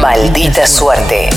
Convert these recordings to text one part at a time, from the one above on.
Maldita suerte.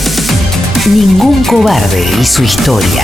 Ningún cobarde y su historia.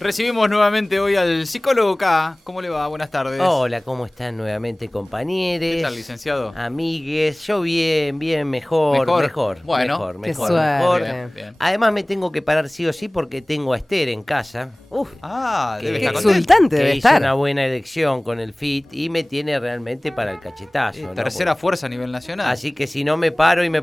Recibimos nuevamente hoy al psicólogo K. ¿Cómo le va? Buenas tardes. Hola, ¿cómo están nuevamente compañeros? ¿Qué tal, licenciado? Amigues, yo bien, bien, mejor, Mejor. mejor, Bueno. mejor, Qué mejor, mejor. Bien, bien. Además me tengo que parar sí o sí porque tengo a Esther en casa. Uf, Ah, debe estar exultante que debe hizo estar. una buena elección con el fit y me tiene realmente para el cachetazo. ¿no? Tercera fuerza a nivel nacional. Así que si no me paro y me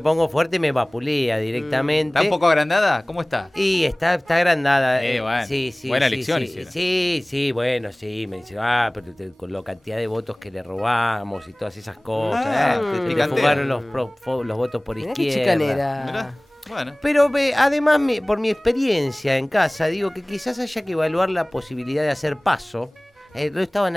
pongo fuerte me vapulea directamente. ¿Está un poco agrandada? ¿Cómo está? Y está, está agrandada. Eh, eh, bueno, sí, sí, buena sí, elección sí, hicieron. sí, sí, bueno, sí. Me dice, ah, pero te- con la cantidad de votos que le robamos y todas esas cosas. Ah, eh, te- te, picantera. fugaron los, pro- los votos por Mirá qué izquierda. chicanera. Mirá, Bueno. Pero ve, además, mi- por mi experiencia en casa, digo que quizás haya que evaluar la posibilidad de hacer paso. Eh, lo estaban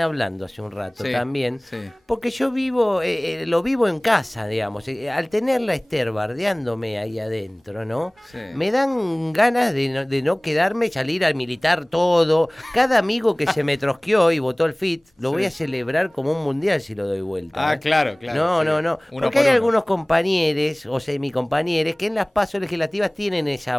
hablando hace un rato Sí, también. sí. Porque yo vivo, eh, eh, lo vivo en casa, digamos. Eh, al tenerla Esther bardeándome ahí adentro, ¿no? Sí. Me dan ganas de no, de no quedarme, salir al militar todo. Cada amigo que se me trosqueó y votó el FIT, lo voy a celebrar como un mundial si lo doy vuelta. Ah, ¿eh? claro, claro. no, no, no. Uno Porque por hay uno. algunos compañeros o semicompañeros que en las pasos legislativas tienen esa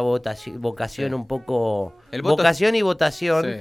votación, vocación un poco. El voto- vocación y votación.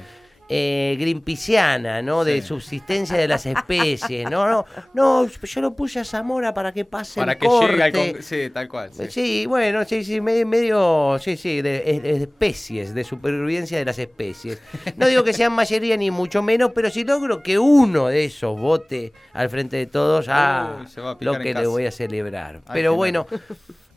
Eh, ¿no? De Sí. subsistencia de las especies. No, no, no, yo lo puse a Zamora para que pase Para el que llegue al corte. con- Sí, tal cual. sí. Sí. bueno, sí, sí, medio, medio sí, sí, de, es- es de especies, de supervivencia de las especies. No digo que sean mayoría ni mucho menos, pero si logro que uno de esos vote al frente de todos, ah, Uy, se va a picar lo que le casa. voy a celebrar. Ay, pero bueno,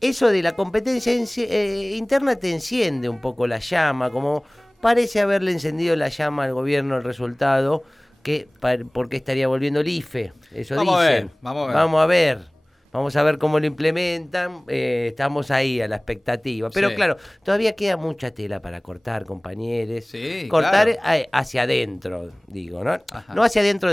eso de la competencia enci- eh, interna te enciende un poco la llama, como parece haberle encendido la llama al gobierno el resultado, que porque estaría volviendo el IFE, eso Vamos a dicen. ver, vamos a ver. Vamos a ver. Vamos a ver cómo lo implementan. eh, estamos ahí a la expectativa. Pero Sí. claro, todavía queda mucha tela para cortar, compañeros. Sí, cortar claro. a- hacia adentro, digo, ¿no? Ajá. No hacia adentro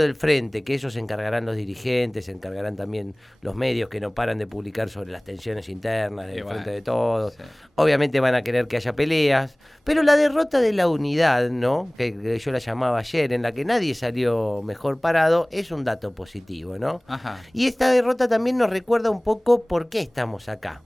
del frente, que ellos se encargarán los dirigentes, se encargarán también los medios que no paran de publicar sobre las tensiones internas del bueno, frente de todos. sí. Obviamente van a querer que haya peleas, pero la derrota de la unidad, ¿no? Que, que yo la llamaba ayer, en la que nadie salió mejor parado, es un dato positivo, ¿no? Ajá. Y esta derrota también nos recuerda un poco por qué estamos acá.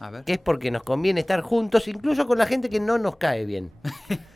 A ver. Que es porque nos conviene estar juntos, incluso con la gente que no nos cae bien.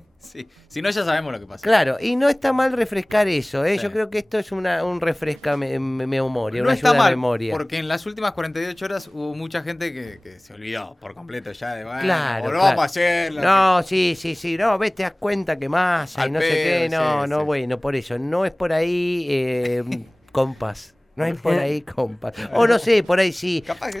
Sí. Si no, ya sabemos lo que pasa. Claro, y no está mal refrescar eso, ¿eh? Sí. Yo creo que esto es una, un refresca me, me- memoria, No una está ayuda mal, memoria. porque en las últimas 48 horas hubo mucha gente que, que se olvidó por completo ya de, bueno, Claro, no claro. vamos a hacerlo. No, sí, sí, sí, no, ves, te das cuenta que más, y no sé qué, no, sí, no, sí. bueno, por eso, no es por ahí, eh, compas, no es por ahí, compas, o no sé, por ahí sí, Capaz que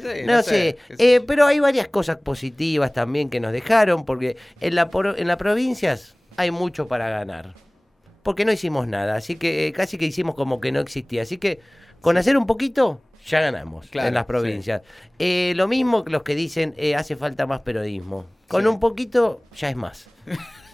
sí, no, sé, qué sé eh, pero hay varias cosas positivas también que nos dejaron, porque en, la, en las provincias hay mucho para ganar, porque no hicimos nada, así que eh, casi que hicimos como que no existía, así que con hacer un poquito ya ganamos Claro, en las sí. provincias. Eh, lo mismo que los que dicen eh, hace falta más periodismo, con Sí. un poquito ya es más.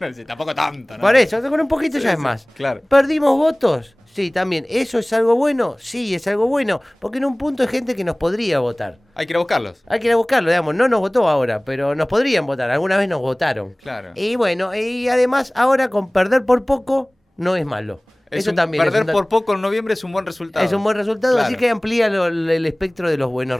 No, sí, tampoco tanto, ¿no? Por eso, con un poquito Sí, ya es sí, más. claro. ¿Perdimos votos? Sí, también. ¿Eso es algo bueno? Sí, es algo bueno. Porque en un punto hay gente que nos podría votar. Hay que ir a buscarlos. Hay que ir a buscarlo, digamos. No nos votó ahora, pero nos podrían votar. Alguna vez nos votaron. Claro. Y bueno, y además ahora con perder por poco no es malo. Es Eso un- también. perder por poco en noviembre es un buen resultado. Es un buen resultado, así que amplía lo- el espectro de los buenos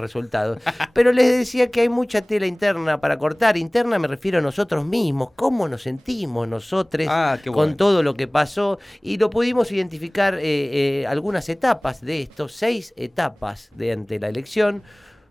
resultados. Pero les decía que hay mucha tela interna para cortar. Interna me refiero a nosotros mismos, cómo nos sentimos nosotros Ah, con todo lo que pasó. Y lo pudimos identificar eh, eh, algunas etapas de esto, seis etapas de ante la elección.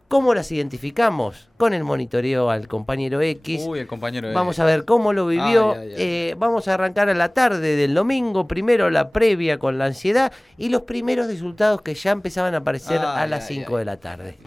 ¿Cómo las identificamos? Con el monitoreo al compañero X. Uy, el compañero Vamos a ver cómo lo vivió. Ay, ay, ay. Eh, vamos a arrancar a la tarde del domingo. Primero la previa con la ansiedad y los primeros resultados que ya empezaban a aparecer a las ay, 5 ay. de la tarde.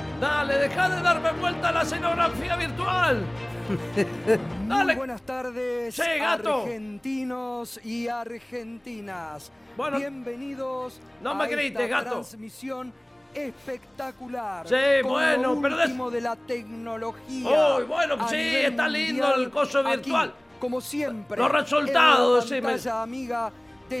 Dale, deja de darme vuelta a la escenografía virtual. Muy Dale. buenas tardes, Sí, gato. argentinos y argentinas. Bueno, Bienvenidos no me a grites, esta gato. transmisión espectacular. Sí, con bueno, lo pero último de la tecnología. Uy, bueno, a sí, nivel está lindo mundial, el coso aquí, virtual. como siempre. Los resultados, en la amiga de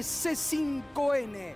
C5N.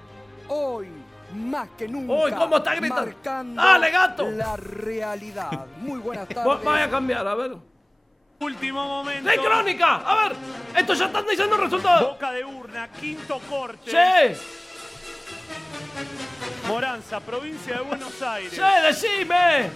Hoy más que nunca. Uy, ¿cómo está gritando? marcando Dale, gato. La realidad. Muy buenas tardes. Vaya a cambiar, a ver. Último momento. ¡De crónica! A ver, esto ya están diciendo resultados. Boca de urna, quinto corte. Sí, Moranza, provincia de Buenos Aires. sí, decime.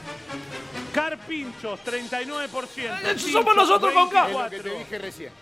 Carpinchos, 39%. Eh, somos nosotros con K. 24. recién.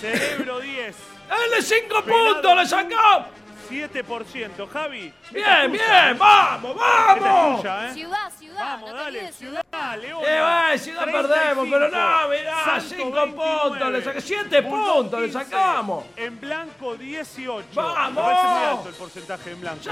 Cerebro, 10. ¡Dale cinco puntos! ¡Le sacó! 7%. Javi. Bien, bien, vamos, vamos. tuya, ¿eh? Ciudad, ciudad. Vamos, no dale, ciudad, León. Eh, va, si no perdemos, pero no, mirá, Santo, cinco 29. puntos, le saca- siete Bulldog, puntos le 15. sacamos. En blanco, 18. ¡Vamos! Me parece muy alto el porcentaje en blanco. ¡Sí!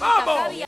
¡Vamos! Javi,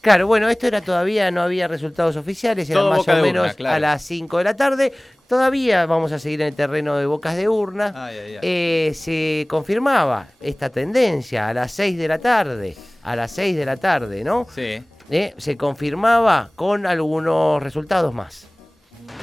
Claro, bueno, esto era todavía, no había resultados oficiales, eran Todo más o menos urna, claro. a las 5 de la tarde. Todavía vamos a seguir en el terreno de bocas de urna. Ay, ay, ay. Eh, se confirmaba esta tendencia a las 6 de la tarde, a las 6 de la tarde, ¿no? Sí. Eh, se confirmaba con algunos resultados más.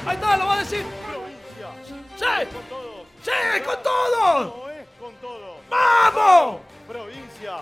Ahí está, lo va a decir. ¡Sí! Con todos. ¡Sí, con todos! No es con todos. ¡Vamos! Provincia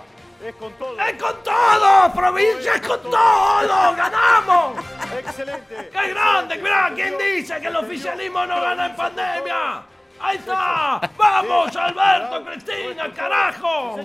es con todos. ¡Es con todos! ¡Provincia es con todos! ¡Ganamos! Excelente. ¡Qué grande! Mirá, ¿quién dice que el oficialismo no gana en pandemia? ¡Ahí está! ¡Vamos, Alberto, Cristina, carajo!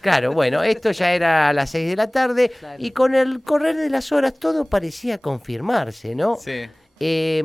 Claro, bueno, esto ya era a las 6 de la tarde y con el correr de las horas todo parecía confirmarse, ¿no? Sí. Eh,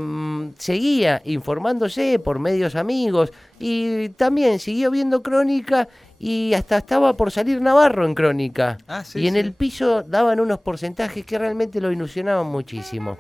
seguía informándose por medios amigos y también siguió viendo crónica y hasta estaba por salir Navarro en crónica. Ah, sí, y en sí. el piso daban unos porcentajes que realmente lo ilusionaban muchísimo.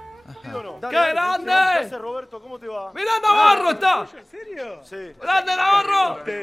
¡Qué grande! Roberto, ¿cómo te va? ¡Mirá, Navarro está! ¿En serio? Sí. ¡Grande, Navarro! ¿Qué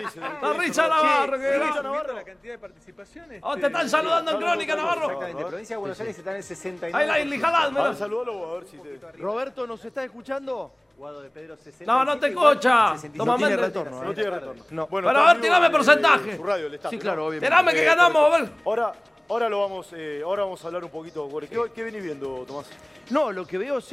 dice? ¡La risa, Navarro! ¡Qué grande! La cantidad de participaciones. Oh, te están saludando en crónica, Navarro. Exactamente, provincia de Buenos Aires está en el 69. Ahí la Irlijadad, mirá. saludalo a ver si te... Roberto, ¿nos está escuchando? Guado de Pedro 67. No, no te escucha. 65. Toma No tiene retorno. No ¿eh? tiene retorno. No. Bueno, Pero a ver, tirame porcentaje. eh, su radio, el Sí, claro, obviamente. Tirame que ganamos, a ver. Ahora, ahora lo vamos, eh, ahora vamos a hablar un poquito. Gore. ¿Qué, qué venís viendo, Tomás? No, lo que veo es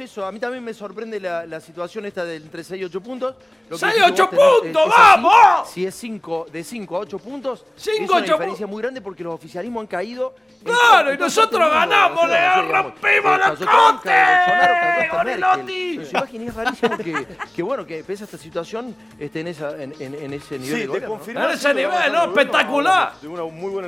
eso. A mí también me sorprende la, la situación esta de entre 6 y 8 puntos. Lo que 6 decís y 8 vos tenés- puntos, es- es así. ¡vamos! Si es 5, de 5 a 8 puntos, Cinco, es una ocho diferencia muy grande porque los oficialismos han caído. Claro, y en todo nosotros ganamos, le no digamos, rompimos eh, la cayó Trump, cote, cayó Bolsonaro, cayó hasta Barilotti. Merkel. ¿Se imaginan? Es rarísimo que, que, bueno, que pese a esta situación esté en, esa, en, en- en ese nivel Sí, de te confirmo. En ese nivel, ¿no? Espectacular. De una muy buena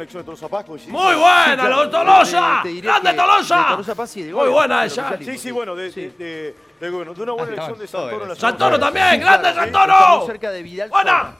elección de Tolosa Paz. Muy buena, los Tolosa. ¡Grande Tolosa! y Muy buena ella. Sí, sí, bueno, de, Sí. de, de, de, bueno, de una buena elección de Santoro la Santoro también, grande sí, Santoro. cerca de Vidal. ¡Buena! Sola.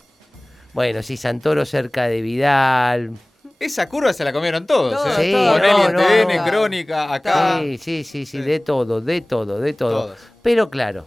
Bueno, sí, Santoro cerca de Vidal. Esa curva se la comieron todos. Todos, ¿eh? todos. Bonelli No, TN, no. Crónica, acá. Sí, sí, sí, sí, de todo, de todo, de todo. Todos. Pero claro,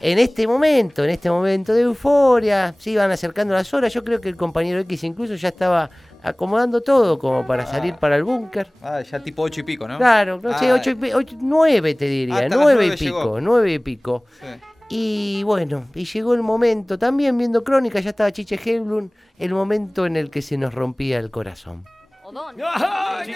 en este momento, en este momento de euforia, se iban acercando las horas. Yo creo que el compañero X incluso ya estaba acomodando todo como para salir para el búnker. Ah, ya tipo ocho y pico, ¿no? Claro, no sé, Ah, ocho, y pi- ocho- nueve te diría, nueve y pico, llegó. nueve y pico. sí. Y bueno, y llegó el momento, también viendo crónica, ya estaba Chiche Helblum, el momento en el que se nos rompía el corazón. Odón. ¡Ay!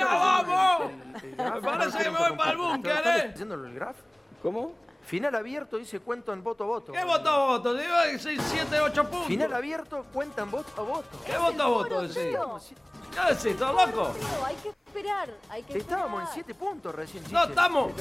¡Vamos! Me parece que me voy para el búnker, ¿Están ¿eh? haciéndolo el graf? ¿Cómo? Final abierto dice cuento en voto a voto. ¿Qué voto a voto? Digo 6, 7, 8 puntos. Final abierto cuentan voto a voto. ¿Qué voto a voto decís? ¿Qué decís? ¿Estás loco? hay que esperar, hay que Estábamos en esperar. 7 puntos recién. No estamos.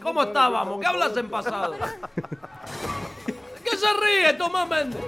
¿Cómo estábamos? ¿Qué hablas en pasado? ¿Qué se ríe, Tomás Méndez?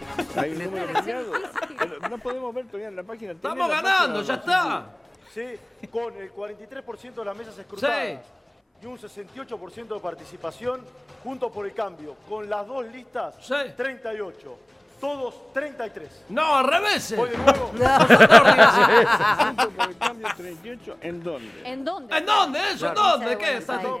Hay un número premiado. Pero No podemos ver todavía en la página. Estamos ¿Tiene la ganando, ya está. Sí, con el 43% de las mesas escrutadas Sí. Y un 68% de participación, junto por el cambio, con las dos listas, Sí. 38. Todos 33. No, al revés. Voy de nuevo. Punto por el cambio 38, ¿en dónde? ¿En dónde? ¿En dónde? ¿Eso? ¿En dónde? ¿Qué está? Diputados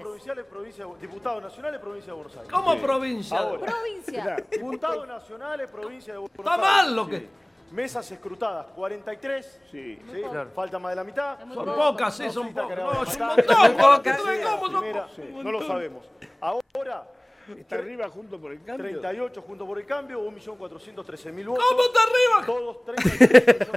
provinciales, provincia, diputados nacionales, provincia de Buenos Aires. ¿Cómo provincia? Ahora. Provincia. Diputados nacionales, provincia de Buenos Está Aires. mal lo que- Sí. Mesas escrutadas, 43. Sí. ¿sí? Falta más de la mitad. Son pocas, sí, son pocas. No, es un montón. Sí, ¿Cómo que la primera, pocas? No lo sabemos. Ahora, Está arriba junto por el cambio. 38 junto por el cambio, 1.413.000 votos. ¿Cómo está arriba? Todos 33.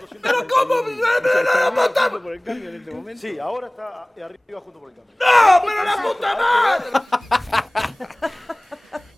¿Pero cómo? Está arriba junto por el cambio en este momento. Sí, ahora está arriba junto por el cambio. ¡No, pero la puta madre!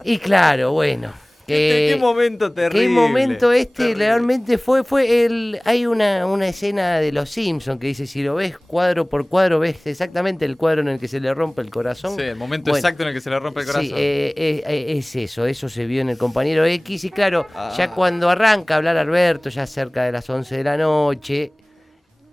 Y claro, bueno, Que- ¿Qué momento terrible? Qué momento este Terrible. realmente fue, fue el, hay una, una escena de los Simpsons que dice, si lo ves cuadro por cuadro, ves exactamente el cuadro en el que se le rompe el corazón. Sí, el momento Bueno, exacto en el que se le rompe el corazón. Sí, eh, eh, eh, es eso, eso se vio en el compañero X y claro, Ah. ya cuando arranca a hablar Alberto, ya cerca de las 11 de la noche,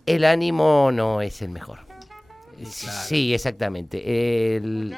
el ánimo no es el mejor. Sí, exactamente. El...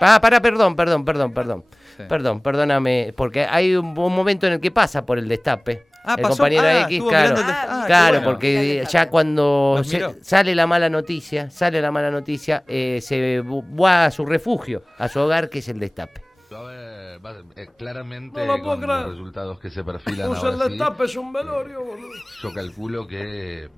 Ah, para, perdón, perdón, perdón, perdón. Sí. Perdón, perdóname, porque hay un, un momento en el que pasa por el destape. Ah, el pasó- compañero ah, X, claro, el ah, claro, bueno. porque ya cuando se- sale la mala noticia, sale la mala noticia, eh, se va a su refugio, a su hogar, que es el destape. A a- eh, claramente No lo puedo con creer. los resultados que se perfilan Puse el ahora sí, destape, es un velorio, boludo. yo calculo que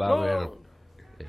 va No. a haber, eh,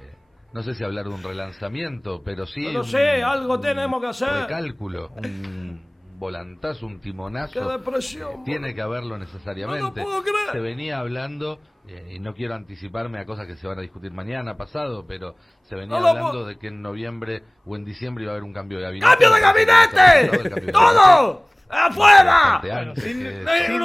no sé si hablar de un relanzamiento, pero sí un- sí, algo un tenemos que hacer. recálculo, un volantazo, un Qué timonazo. depresión. Tiene que haberlo necesariamente. No lo puedo creer. Se venía hablando, eh, y no quiero anticiparme a cosas que se van a discutir mañana, pasado, pero se venía No hablando de que en noviembre o en diciembre iba a haber un cambio de gabinete. ¡Cambio de gabinete! ¡Todo! ¡Afuera! Eh,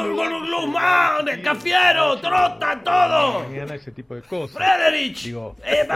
Guzmán, Cafiero, Trota, todo. Mañana ese tipo de cosas. Frederich, Digo, eh,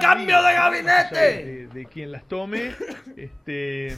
cambio de gabinete. De, de quien las tome, este.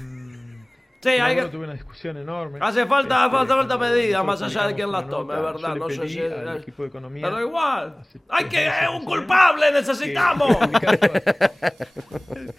Sí, yo hay que- tuve una discusión enorme. Hace falta, Este, falta, falta medida, más allá de quién las tome, es verdad. No yo sé si. al equipo de economía Pero igual, hay que. meses, Un más o culpable necesitamos.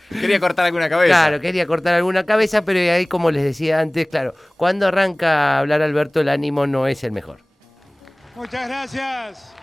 Quería cortar alguna cabeza. Claro, quería cortar alguna cabeza, pero ahí, como les decía antes, claro, cuando arranca a hablar Alberto, el ánimo no es el mejor. Muchas gracias.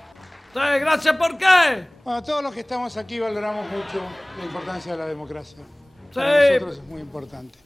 Sí, gracias, ¿por qué? Bueno, todos los que estamos aquí valoramos mucho la importancia de la democracia. Sí. Para nosotros es muy importante.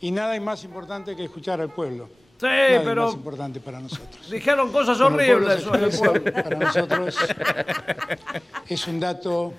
Y nada hay más importante que escuchar al pueblo. Sí, Nada pero más importante para nosotros. dijeron cosas Como horribles se sobre el expresa, pueblo. Para nosotros es un dato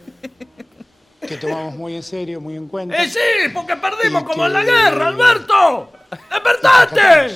que tomamos muy en serio, muy en cuenta. ¡Eh, sí! Porque perdimos Y como en la guerra, Alberto. ¡Despertate!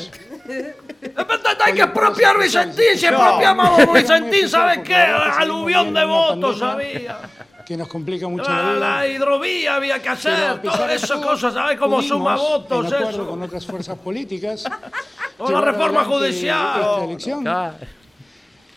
¡Despertate! Hay que expropiar Vicentín. Si No. expropiamos Vicentín, Déjame ¿sabes qué? Aluvión de votos había. Que nos complica mucho la La, vida. la hidrovía había que hacer, todas esas cosas, ¿sabes cómo suma votos En acuerdo eso? con otras fuerzas políticas. Con la reforma judicial. Esta elección. Ah,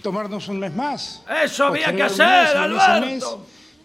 Tomarnos un mes más. Eso había que hacer, mes, Alberto. mes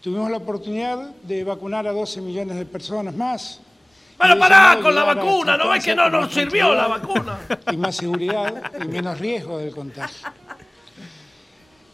tuvimos la oportunidad de vacunar a 12 millones de personas más. Pero pará con la vacuna, ¿no ves que no nos sirvió la vacuna? Y más seguridad y menos riesgo del contagio.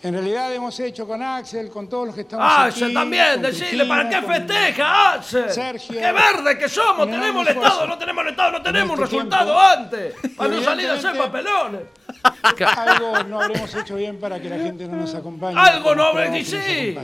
En realidad hemos hecho con Axel, con todos los que estamos Ah, aquí. ese también, decirle, ¿para qué festeja, Axel? Sergio. ¡Qué verde que somos! Tenemos el esfuerzo. Estado, no tenemos el Estado, no tenemos un este resultado tiempo. antes. Para no salir a hacer papelones. Algo no habremos hecho bien para que la gente no nos acompañe. Algo no que nos sí.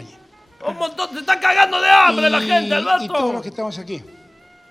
Un montón, se está cagando de hambre la gente, Y todos los Alberto. que estamos aquí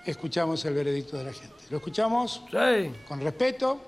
escuchamos el veredicto de la gente. Lo escuchamos Sí, con respeto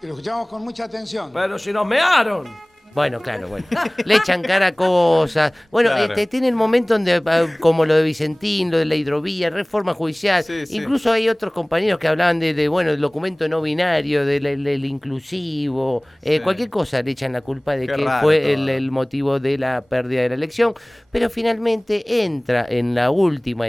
y lo escuchamos con mucha atención. pero si nos mearon. Bueno, claro, bueno. Le echan cara a cosas. Bueno, Claro. este, tiene el momento donde, ah, como lo de Vicentín, lo de la hidrovía, reforma judicial. Sí, sí. Incluso hay otros compañeros que hablaban de, de, bueno, el documento no binario, del, inclusivo, eh, Sí. cualquier cosa le echan la culpa de Qué que raro fue el, el motivo de la pérdida de la elección. Pero finalmente entra en la última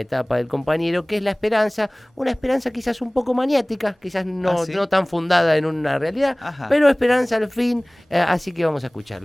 etapa del compañero, que es la esperanza, una esperanza quizás un poco maniática, quizás no, Ah, tan fundada en una realidad, Ajá. pero esperanza al fin, eh, así que vamos a escucharlo.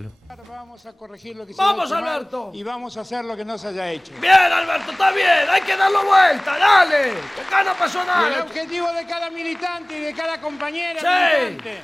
Vamos a corregir lo que se Vamos, ha hecho mal Alberto. y vamos a hacer lo que no se haya hecho. Bien, Alberto, está bien, hay que darlo vuelta, dale. Que acá no pasó Y el nada. objetivo de cada militante y de cada compañera Sí. militante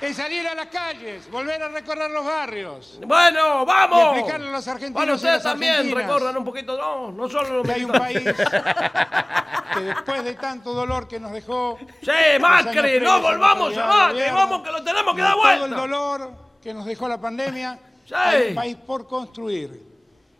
es salir a las calles, volver a recorrer los barrios. Bueno, Y vamos. explicarle a los argentinos Bueno, y ustedes también recorran un poquito, no, no solo los que hay un país que después de tanto dolor que nos dejó Sí, Macri, no volvamos a Macri, vamos que lo tenemos que y dar todo el vuelta. dolor que nos dejó la pandemia, Sí. hay un país por construir.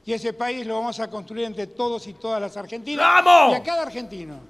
Y ese país lo vamos a construir entre todos y todas las argentinas. ¡Vamos! Y a cada argentino,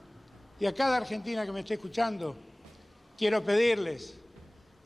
y a cada argentina que me esté escuchando, quiero pedirles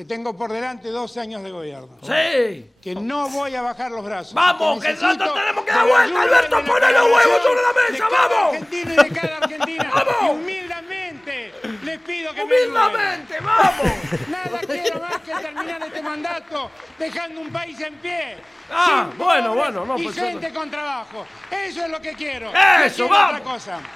que tengo por delante dos años de gobierno. Sí. Que no voy a bajar los brazos. Vamos, que nosotros tenemos que dar vuelta, Alberto, poné los huevos sobre la mesa, de cada vamos. argentino y de cada argentina. Vamos. Y humildemente les pido que me Humildemente, vamos. Nada quiero más que terminar este mandato dejando un país en pie. Ah, sin bueno, bueno, no, Y pues gente con trabajo. Eso es lo que quiero. Eso, No quiero vamos. otra cosa.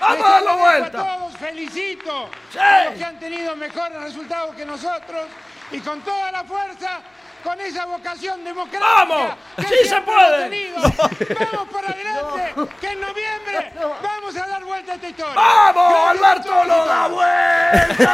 ¡Vamos Les a agradezco vuelta! A todos felicito Sí. a los que han tenido mejores resultados que nosotros y con toda la fuerza, con esa vocación democrática. ¡Vamos! que ¡Sí se puede! tenido. ¡Vamos para adelante! ¡Que en noviembre vamos a dar vuelta a esta historia! ¡Vamos! ¡Alberto lo da vuelta!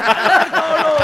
¡Alberto lo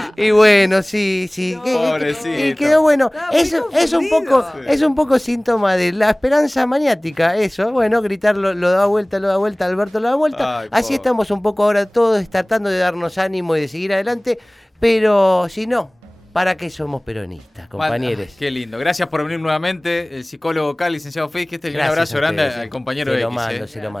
Y bueno, sí, sí. que- Pobrecito. Y quedó bueno. Es un poco, es un poco síntoma de la esperanza maniática, eso. Bueno, gritar lo, lo da vuelta, lo da vuelta, Alberto lo da vuelta. Ay, Así pobre. estamos un poco ahora todos tratando de darnos ánimo y de seguir adelante. Pero si no, ¿para qué somos peronistas, compañeros? Ay, Qué lindo. Gracias por venir nuevamente. El psicólogo acá, licenciado Feis, un abrazo grande al compañero mando, eh.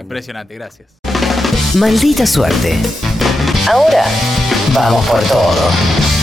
Impresionante, gracias. Maldita suerte. Ahora vamos por todo.